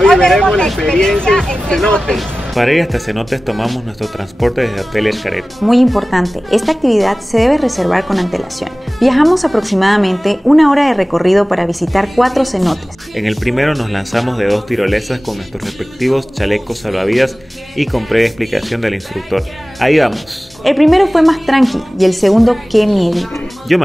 Hoy veremos la experiencia en cenotes. Para ir hasta cenotes tomamos nuestro transporte desde Hotel Escaret. Muy importante, esta actividad se debe reservar con antelación. Viajamos aproximadamente una hora de recorrido para visitar cuatro cenotes. En el primero nos lanzamos de dos tirolesas con nuestros respectivos chalecos salvavidas y con previa explicación del instructor. Ahí vamos. El primero fue más tranqui y el segundo qué miedo. Yo me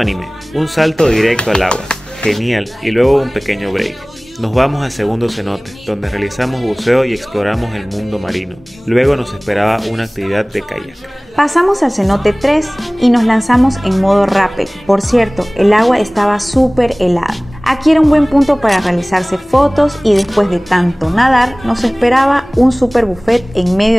animé. Un salto directo al agua. Genial. Y luego un pequeño break. Nos vamos al segundo cenote, donde realizamos buceo y exploramos el mundo marino. Luego nos esperaba una actividad de kayak. Pasamos al cenote 3 y nos lanzamos en modo rappel. Por cierto, el agua estaba súper helada. Aquí era un buen punto para realizarse fotos y después de tanto nadar nos esperaba un super buffet en medio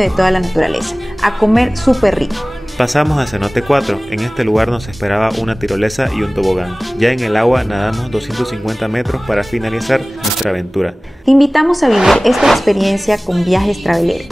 de toda la naturaleza, a comer súper rico. Pasamos a cenote 4. En este lugar nos esperaba una tirolesa y un tobogán. Ya en el agua nadamos 250 metros para finalizar nuestra aventura. Te invitamos a vivir esta experiencia con Viajes Travelero.